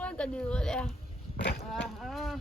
કરી દીધું લે હા હા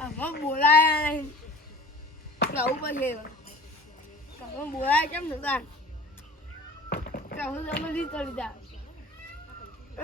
આમાં બોલાયા નહીં કહું પછી કહું બોલાય કેમ નતા કહું તમે રીત ચડી જા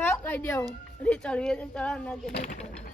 એ કહી દેવું રીત ચડવી તો ચડા ના કે રીત ચડવી.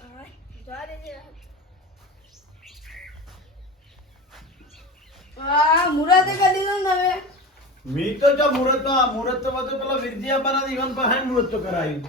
હા, જવા દેજે. હા મુરતે કરી દીધું ને તમે મી તો જો મુહૂર્ત મુહૂર્ત તો પેલા વિરજીયા બના ઈવન પાસે મુહૂર્ત તો કરાયું. તો.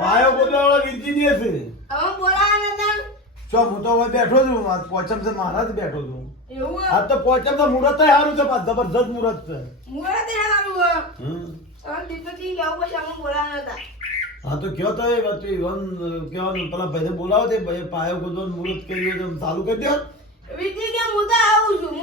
પાયો ગોદવાળા વિરજી ની હશે. હવે બોલાયા નતા જો હું તો બેઠો છું આ પોચમ છે મહારાજ બેઠો છું. એવું આ તો પોચમ તો મુહૂર્ત સારું છે પાછું જબરજસ્ત મુહૂર્ત છે. મુરતે હારું હમ. હવે દીપકજી કેવું પછી અમે બોલાયા નતા હા તો કયો તો એ વાત ઈવન કહેવાનું પેલા ભાઈને બોલાવો તે ભાઈ પાયો ગોદવાનું મુહૂર્ત કર્યું તો ચાલુ કરી દો. વિધિ કે હું તો આવું છું તો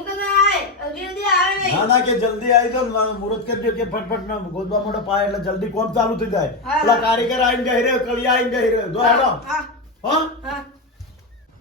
ના આય હજી સુધી આવે ના કે જલ્દી આવી જાઓ મુહૂર્ત કરી કે ફટફટ ના ગોદવા મોટો પાય એટલે જલ્દી કોમ ચાલુ થઈ જાય. પેલા કારીગર આવીને ગઈ રે કળિયા આવીને ગઈ રે જો હેડો. હા. હા? હા.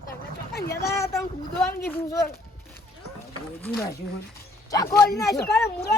તમે ચોક્કસ જતા હતા, તમે કૂદવાનું કીધું છે. ગોદી નાખ્યું ચાકોરી નાખી. કરે મુરત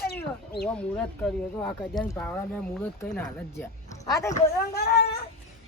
કર્યો. ઓવા કર્યું આ કજાન પાવડા મેં મુરત કઈ હાલ જ જ્યાં હા તો ગોદવાનું કરો ને.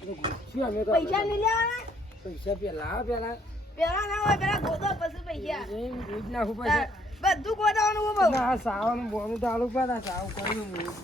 એટલે ગુસ્સ્યું અમે તો પૈસા નહીં લેવાના? પૈસા પેલા પેલા. પેલા ના હોય પેલા ગોદો પછી પૈસા. જઈને નાખું હા, બધું ગોદાવાનું બહુ. ના સાવાનું બોનું તો આલું પડે સાવ કર્યું મુહૂર્ત.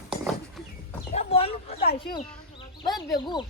એ બોનું તો બધું ભેગું.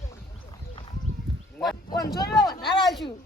પાંચસો રૂપિયા વધારે આવીશું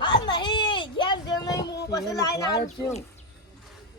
હા નહીં ઘેર જેમ નહીં હું પછી લાઈને છું.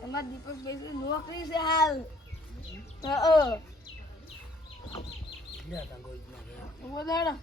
એમાં દીપક ભાઈ નોકરી છે હાલ. હા નાખે. વધારે.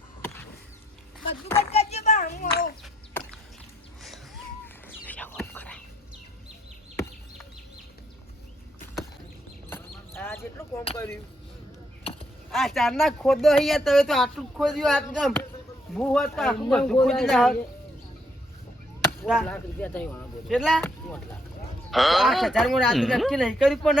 હું આઠ નહીં કર્યું પણ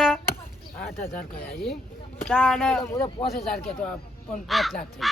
આઠ હજાર કયા તાણ હું પાંચ હજાર કેતો પણ પાંચ લાખ થઈ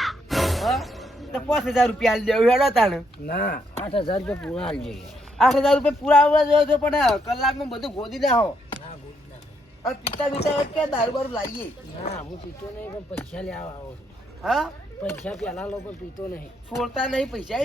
ગયા તો પાંચ હજાર રૂપિયા આલી દેવું હેડો તાણે. ના આઠ હજાર રૂપિયા પૂરા આલી જોઈએ આઠ હજાર રૂપિયા પૂરા આવવા જોઈએ તો પણ કલાકમાં બધું ગોદી ના હો પિતા પીતા કે દારૂ બારૂ લાવીએ? ના હું પીતો નહીં પણ પૈસા લેવા આવો છું. હા? પૈસા પેલા લોકો પીતો નહીં. છોડતા નહીં પૈસા?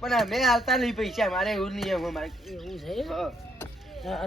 પણ અમે હાલતા નહીં પૈસા મારે એવું નહીં એવું મારે એવું છે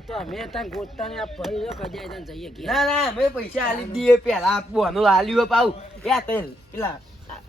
તો અમે ત્યાં ગોતતા ને આ ફરી કદાચ જઈએ. ના ના અમે પૈસા આલી દઈએ પેલા આપવાનું આલ્યું યા તે પેલા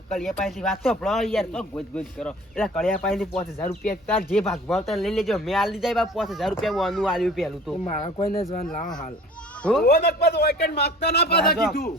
કળિયા પાસેથી વાત તો ભણો યાર તો ગોજ ગોજ કરો. એટલે કળિયા પાસેથી પાંચ હજાર રૂપિયા તાર જે ભાગ ભાવ તાર લઈ લેજો. મેં આલી જાય બા પાંચ હજાર રૂપિયા વાનું આલ્યું પેલું તો. મારા કોઈને જ વાંધો લાવો હાલ. હો? ઓ નકપત ઓયકન માગતા ના પાછા કીધું.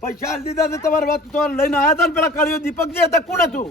પૈસા આલી દીધા તો તમારી વાત તો લઈને આવ્યા હતા ને પેલા કળિયો દીપક જે હતા કોણ હતું?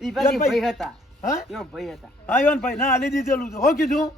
ઈ ભાઈ. ભાઈ હતા. હા? ભાઈ હતા. હા ઈવન ભાઈ ના આલી દીધેલું હો કીધું?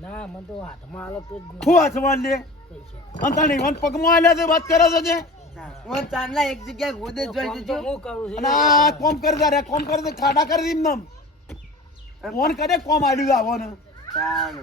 ના મને તો હાથમાં આલો તો જ હાથમાં લે અંતાણી ઈવન પગમાં આલ્યા છે વાત કરે છે હું. ચાંદલા એક જગ્યાએ ગોદે જોઈ જજો. હું કરું છું? અને આ કોમ કરી દે રે કોમ કરી દે ખાડા કરી દીમ નમ ફોન કરે કોમ આલ્યું છે આવવાનું ચાલો.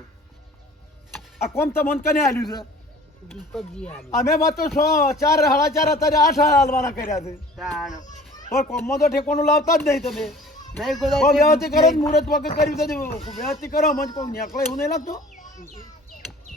આ કોમ તો મન કને આલ્યું છે? અમે માં તો સો ચાર સાડા ચાર અત્યારે આઠ હાલવાના કર્યા છે. તો કોમમાં તો ઠેકોનું લાવતા જ નહીં તમે. નહીં વ્યવસ્થિત કરો મુહૂર્ત વખત કર્યું તો વ્યવસ્થિત કરો મને કોઈ નીકળે એવું નહીં લાગતું?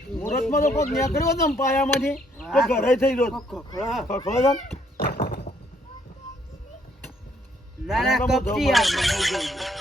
મુહૂર્તમાં તો કોઈ નીકળ્યો ને પાયામાંથી તો ઘરે થઈ ગયો ખખડા છે ને? ના ના કપચી આ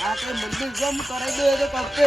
આ મંદિર ગમ કરાઈ દો તો કપચે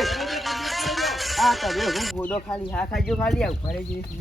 હા તમે હું ગોદો ખાલી હા ખાજો ખાલી આવ ઘરે જઈશ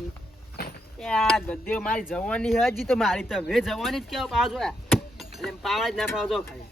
આ ગદ્દીઓ મારી જવાની હજી તો મારી તમે જવાની જ કેવો પાવ જોયા એટલે પાવા જ ના પાવ જો ખાલી.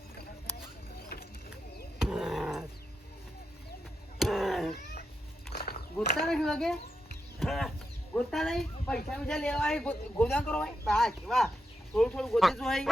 ગોતા નથી વાગે? ગોતા નહીં પૈસા બીજા લેવા હોય, કરો હોય વાહ વાહ થોડું થોડું ગોતે જો હોય?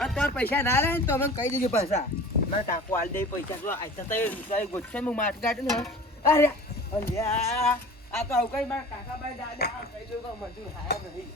અને તમારે પૈસા ના રહે તો અમને કહી દેજો પાછા મારે કાકો આલ દે પૈસા જો આયતા તો રૂપિયા ગોતશે હું માટ કાઢે ને અરે અલ્યા આ તો આવું કઈ મારા કાકા ભાઈ દાદા કહી દઉં તો મજૂર હાયા નહીં.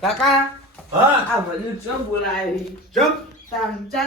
કાકા હા. આ મજૂર ચમ બોલાય? ચમ?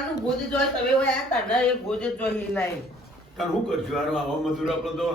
નું ગોદે જોઈ તમે હોય આ તાર એ ગોદે જોઈ લાય તાર હું કરશું? આરો આવા મજૂર આપણે તો.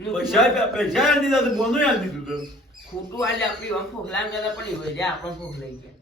પૈસા પૈસા આલી દીધા તો બોનો આલી દીધું તો. ખોટું આલે આપણી વન ફોગલામ કરતા પણ હોય લે આપણ ફોગ લઈ ગયા.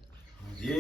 જે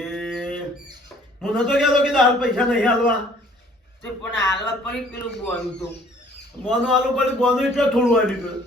હું નતો કહેતો કે હાલ પૈસા નહીં હાલવા તે પણ હાલવા પડી પેલું બોનું તો? બોનો આલુ પડે બોનો એટલે થોડું આ દીધું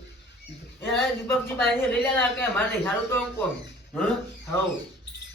એ દીપકજી બાઈ લઈ લેલા કે મારે નહીં હારું તો કોમ? હા? હવ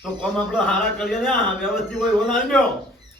તો કોમ આપણે હારા કરીએ ને વ્યવસ્થિત હોય એવો ના આવ્યો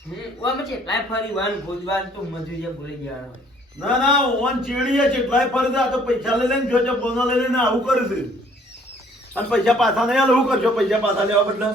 ઓમ છે ફરી વાન ભોજવાન તો મજૂરી ભૂલી ગયા ના ના ઓન ચીડીએ કેટલાય ફરજે આ તો પૈસા લઈ લઈને જોજો બોના લઈ લઈને આવું કરશે છે. અને પૈસા પાછા નહીં શું કરશો? પૈસા પાછા લેવા બદલે?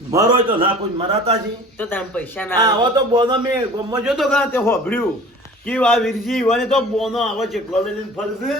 મરો તો ના કોઈ મરાતા છે. તો તમે પૈસા ના આવો તો બોનો મેં ગમમાં જોતો કે તે હોભળ્યું. કે આ વીરજી તો બોનો આવો ચેકલો લઈને ફરશે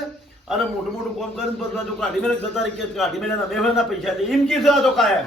અને મોટું મોટું કામ કરીને બધા તો કાઢી મેલે જતા રહી કે કાઢી મેલે ના પૈસા એમ કીધું આ તો કાયમ.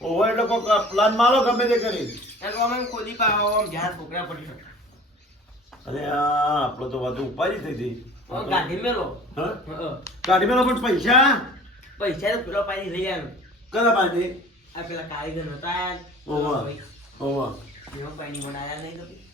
ઓહો એટલે કોક પ્લાન મારો ગમે તે કરી. એટલે અમે ખોદી પાવો આમ જ્યાં છોકરા પડી અરે આ આપણો તો વધુ ઉપાડી થઈ હતી ગાડી મેલો. કાઢી મેલો પણ પૈસા? પૈસા તો પેલો પાછી લઈ આવ્યો કદા પાસે આ પેલા કારીગર હતા. નહીં તો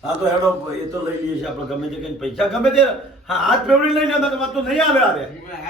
હા તો હેડો એ તો લઈ લઈએ છીએ આપણે ગમે તે કઈ પૈસા. ગમે તે હાથ ફેવડી લઈને જતા તો નહીં આવે આરે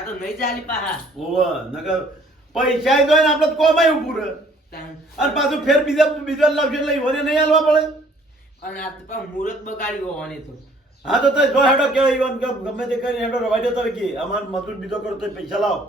તો નહીં ચાલી પાહા ઓહો નકર પૈસા તો ને આપણે કોમાય ઉભું રહે. તાન. અને પાછું ફેર બીજા બીજા લાવશે એટલે ઈવોને નહીં હાલવા પડે? અને આ તો પાછું મુહૂર્ત બગાડી હોવાની તો. હા તો તઈ જો હેડો કે ઈવન કે ગમે તે કરી હેડો રવાઈ તો હોય કે અમાર મજૂર બીજો કરો તો પૈસા લાવો.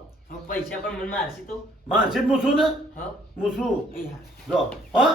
પૈસા પણ મને મારશી તો. માનસી મૂસું ને હવ મૂસું એ જો હા?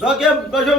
જો કેમ કશો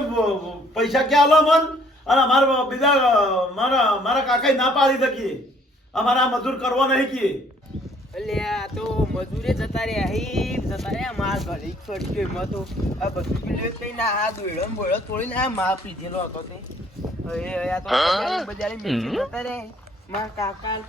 પૈસા ક્યાં આલો મન? અને અમારા બીજા મારા મારા કાકાઈ ના પાડી શકીએ. અમારા મજૂર કરવા નહીં કીએ. આ તો મજૂરે જતા રે હી જતા રે ઘરે. ખર્ચો એમાં તો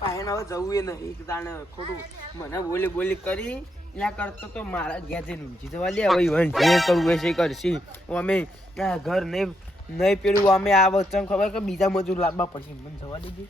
પાસે જવું એ નહીં તાણે ખોટું મને બોલી બોલી કરી, એના કરતો તો મારા ઘેર જવા લે હવે ઈવન જે કરવું છે કરશી. ઘર નહીં નહીં પેલું અમે આ વચ્ચે ખબર કે બીજા મજૂર લાવવા પડશે. મને જવા દેજે.